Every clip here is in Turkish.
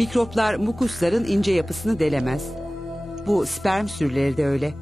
Mikroplar mukusların ince yapısını delemez. Bu sperm sürüleri de öyle.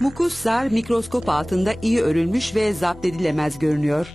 Mukuslar mikroskop altında iyi örülmüş ve zapt edilemez görünüyor.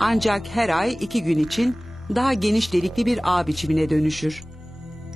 Ancak her ay iki gün için daha geniş delikli bir ağ biçimine dönüşür.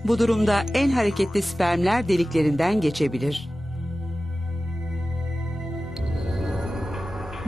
Bu durumda en hareketli spermler deliklerinden geçebilir.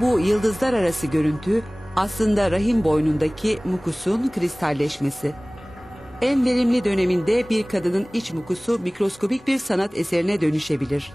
Bu yıldızlar arası görüntü aslında rahim boynundaki mukusun kristalleşmesi. En verimli döneminde bir kadının iç mukusu mikroskobik bir sanat eserine dönüşebilir.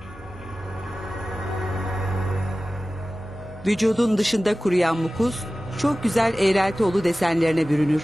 Vücudun dışında kuruyan mukus çok güzel eğreltioğlu desenlerine bürünür.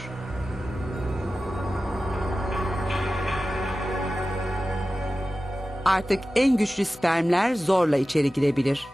Artık en güçlü spermler zorla içeri girebilir.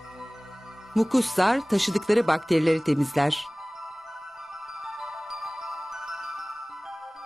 Mukuslar taşıdıkları bakterileri temizler.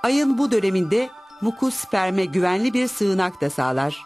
Ayın bu döneminde mukus sperme güvenli bir sığınak da sağlar.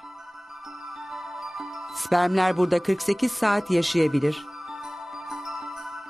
Spermler burada 48 saat yaşayabilir.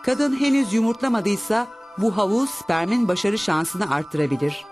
Kadın henüz yumurtlamadıysa bu havuz spermin başarı şansını arttırabilir.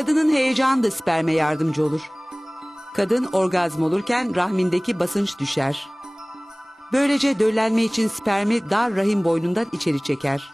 Kadının heyecanı da sperme yardımcı olur. Kadın orgazm olurken rahmindeki basınç düşer. Böylece döllenme için spermi dar rahim boynundan içeri çeker.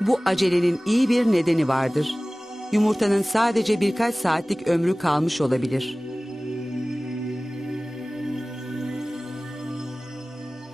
Bu acelenin iyi bir nedeni vardır. Yumurtanın sadece birkaç saatlik ömrü kalmış olabilir.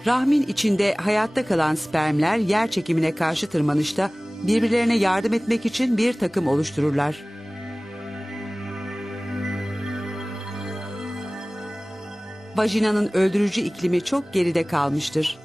Rahmin içinde hayatta kalan spermler yer çekimine karşı tırmanışta birbirlerine yardım etmek için bir takım oluştururlar. Vajinanın öldürücü iklimi çok geride kalmıştır.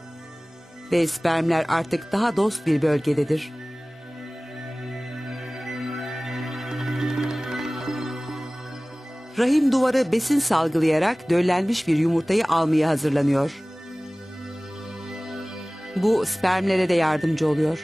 Ve spermler artık daha dost bir bölgededir. Rahim duvarı besin salgılayarak döllenmiş bir yumurtayı almaya hazırlanıyor. Bu spermlere de yardımcı oluyor.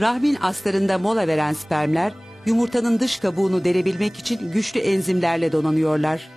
Rahmin astarında mola veren spermler yumurtanın dış kabuğunu delebilmek için güçlü enzimlerle donanıyorlar.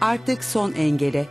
Artık son engele.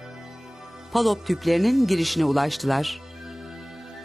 Falop tüplerinin girişine ulaştılar.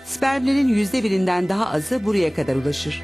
Spermlerin yüzde birinden daha azı buraya kadar ulaşır.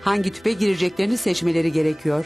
Hangi tüpe gireceklerini seçmeleri gerekiyor.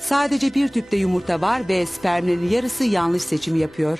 Sadece bir tüpte yumurta var ve spermlerin yarısı yanlış seçim yapıyor.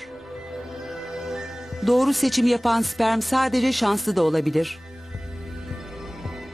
Doğru seçim yapan sperm sadece şanslı da olabilir.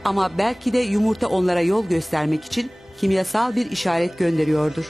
Ama belki de yumurta onlara yol göstermek için kimyasal bir işaret gönderiyordur.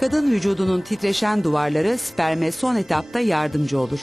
Kadın vücudunun titreşen duvarları sperme son etapta yardımcı olur.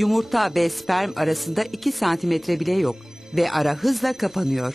Yumurta ve sperm arasında 2 santimetre bile yok ve ara hızla kapanıyor.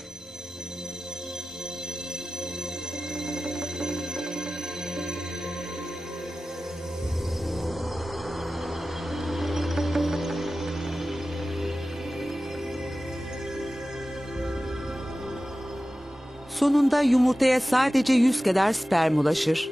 Sonunda yumurtaya sadece 100 kadar sperm ulaşır.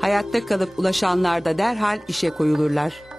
Hayatta kalıp ulaşanlar da derhal işe koyulurlar.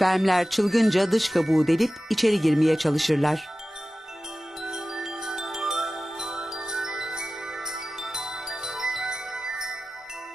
Spermler çılgınca dış kabuğu delip içeri girmeye çalışırlar.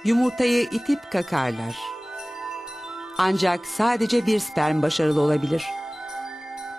Yumurtayı itip kakarlar. Ancak sadece bir sperm başarılı olabilir.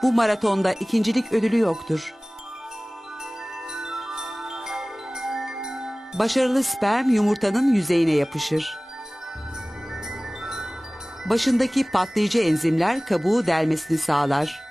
Bu maratonda ikincilik ödülü yoktur. Başarılı sperm yumurtanın yüzeyine yapışır. Başındaki patlayıcı enzimler kabuğu delmesini sağlar.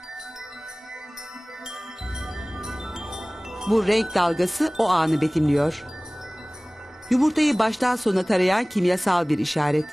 Bu renk dalgası o anı betimliyor. Yumurtayı baştan sona tarayan kimyasal bir işaret.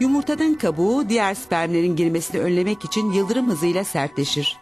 Yumurtanın kabuğu diğer spermlerin girmesini önlemek için yıldırım hızıyla sertleşir.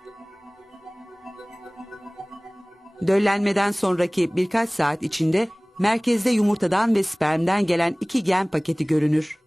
Döllenmeden sonraki birkaç saat içinde merkezde yumurtadan ve spermden gelen iki gen paketi görünür.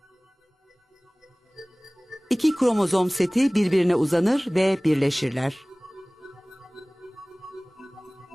İki kromozom seti birbirine uzanır ve birleşirler.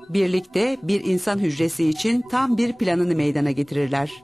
Birlikte bir insan hücresi için tam bir planını meydana getirirler.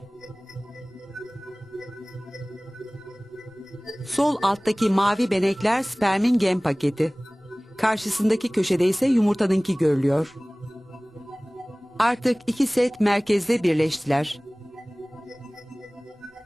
Sol alttaki mavi benekler spermin gen paketi. Karşısındaki köşede ise yumurtanınki görülüyor. Artık iki set merkezde birleştiler.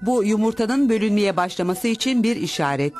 Bu yumurtanın bölünmeye başlaması için bir işaret.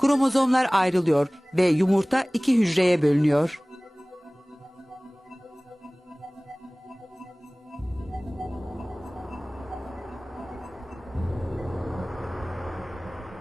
Kromozomlar ayrılıyor ve yumurta iki hücreye bölünüyor.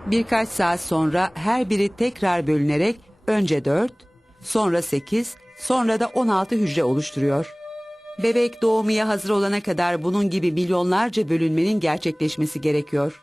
Birkaç saat sonra her biri tekrar bölünerek önce 4, sonra 8, sonra da 16 hücre oluşturuyor. Bebek doğmaya hazır olana kadar bunun gibi milyonlarca bölünmenin gerçekleşmesi gerekiyor.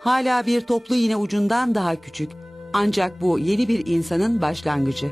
Hala bir toplu iğne ucundan daha küçük. Ancak bu yeni bir insanın başlangıcı.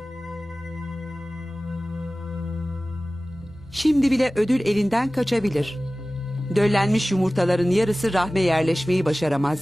Şimdi bile ödül elinden kaçabilir. Döllenmiş yumurtaların yarısı rahme yerleşmeyi başaramaz.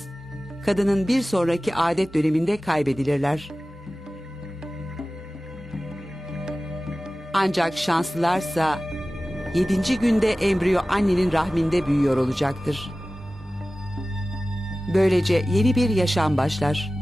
Kadının bir sonraki adet döneminde kaybedilirler. Ancak şanslılarsa yedinci günde embriyo annenin rahminde büyüyor olacaktır. Böylece yeni bir yaşam başlar.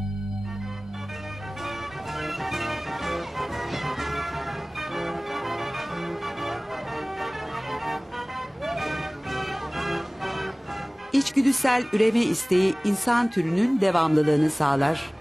İçgüdüsel üreme isteği insan türünün devamlılığını sağlar.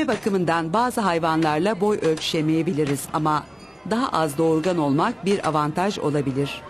Üreme bakımından bazı hayvanlarla boy ölçüşemeyebiliriz ama daha az doğurgan olmak bir avantaj olabilir.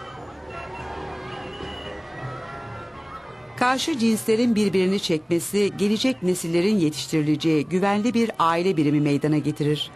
Karşı cinslerin birbirini çekmesi gelecek nesillerin yetiştirileceği güvenli bir aile birimi meydana getirir.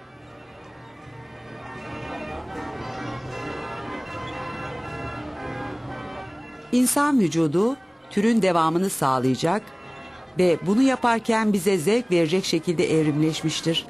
İnsan vücudu türün devamını sağlayacak ve bunu yaparken bize zevk verecek şekilde evrimleşmiştir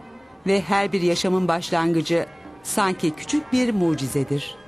ve her bir yaşamın başlangıcı sanki küçük bir mucizedir.